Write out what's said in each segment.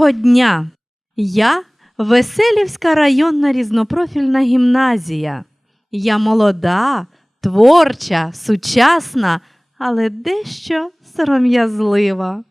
Доброго дня! Я Веселівська районна різнопрофільна гімназія. Я молода, творча, сучасна, але дещо сором'язлива.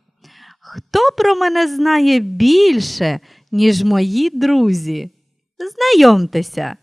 Хто про мене знає більше, ніж мої друзі? Знайомтеся,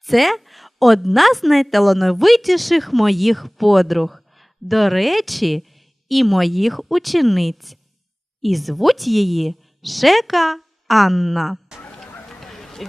це одна з найталановитіших моїх подруг. До речі, і моїх учениць. І звуть її Шека Анна.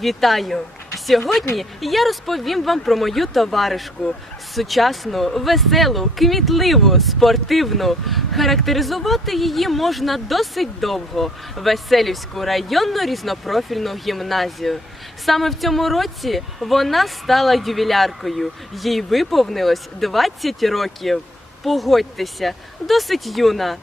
Вітаю! Сьогодні я розповім вам про мою товаришку сучасну, веселу, кмітливу, спортивну. Характеризувати її можна досить довго Веселівську районну різнопрофільну гімназію. Саме в цьому році вона стала ювіляркою. Їй виповнилось 20 років. Погодьтеся, досить юна,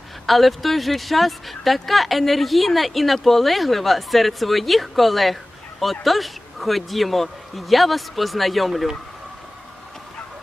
але в той же час така енергійна і наполеглива серед своїх колег. Отож, ходімо, я вас познайомлю.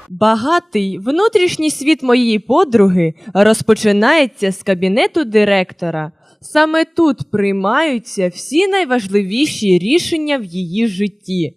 Багатий внутрішній світ моєї подруги розпочинається з кабінету директора. Саме тут приймаються всі найважливіші рішення в її житті.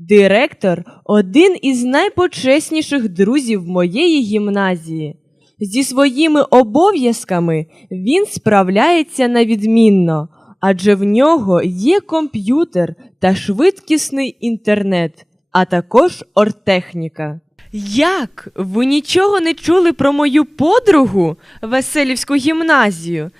Директор один із найпочесніших друзів моєї гімназії. Зі своїми обов'язками він справляється на відмінно, адже в нього є комп'ютер та швидкісний інтернет, а також ортехніка. Як? Ви нічого не чули про мою подругу Веселівську гімназію?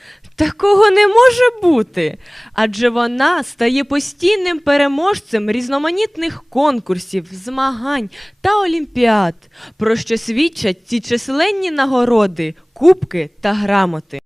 Такого не може бути, адже вона стає постійним переможцем різноманітних конкурсів, змагань та олімпіад, про що свідчать ці численні нагороди, кубки та грамоти.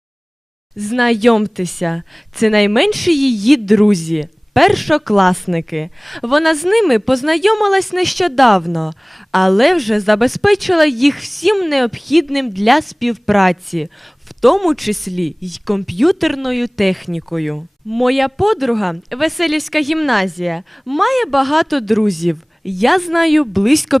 Знайомтеся, це найменші її друзі, першокласники. Вона з ними познайомилась нещодавно, але вже забезпечила їх всім необхідним для співпраці, в тому числі й комп'ютерною технікою. Моя подруга, Веселівська гімназія, має багато друзів. Я знаю близько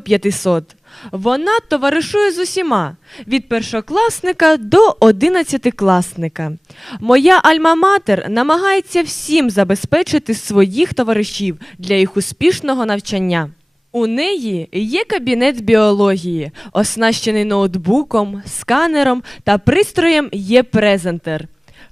500. Вона товаришує з усіма від першокласника до одинадцятикласника. Моя альма-матер намагається всім забезпечити своїх товаришів для їх успішного навчання. У неї є кабінет біології, оснащений ноутбуком, сканером та пристроєм є-презентер.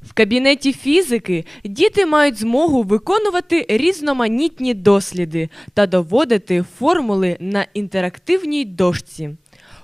В кабінеті фізики діти мають змогу виконувати різноманітні досліди та доводити формули на інтерактивній дошці.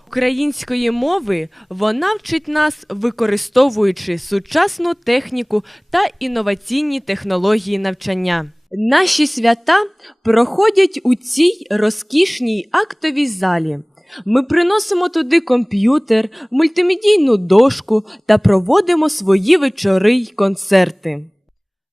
Української мови вона вчить нас, використовуючи сучасну техніку та інноваційні технології навчання. Наші свята проходять у цій розкішній актовій залі. Ми приносимо туди комп'ютер, мультимедійну дошку та проводимо свої вечори й концерти.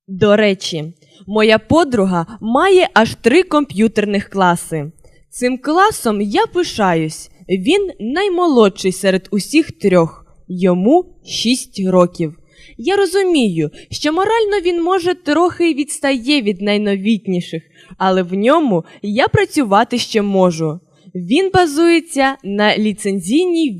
До речі, моя подруга має аж три комп'ютерних класи. Цим класом я пишаюсь. Він наймолодший серед усіх трьох, йому 6 років. Я розумію, що морально він може трохи відстає від найновітніших, але в ньому я працювати ще можу. Він базується на ліцензійній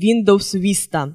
Windows Vista.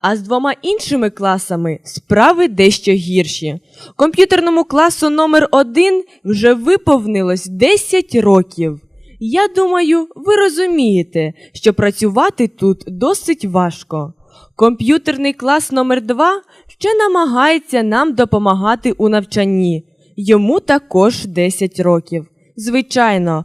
А з двома іншими класами справи дещо гірші. Комп'ютерному класу номер 1 вже виповнилось 10 років. Я думаю, ви розумієте, що працювати тут досить важко. Комп'ютерний клас номер 2 ще намагається нам допомагати у навчанні. Йому також 10 років. Звичайно,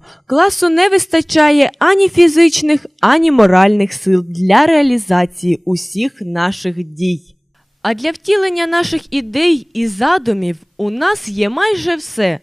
класу не вистачає ані фізичних, ані моральних сил для реалізації усіх наших дій. А для втілення наших ідей і задумів у нас є майже все.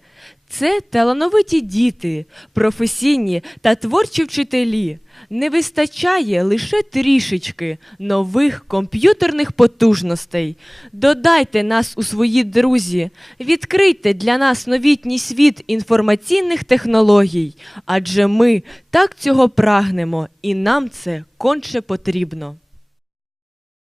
Це талановиті діти, професійні та творчі вчителі. Не вистачає лише трішечки нових комп'ютерних потужностей. Додайте нас у свої друзі, відкрийте для нас новітній світ інформаційних технологій, адже ми так цього прагнемо, і нам це конче потрібно.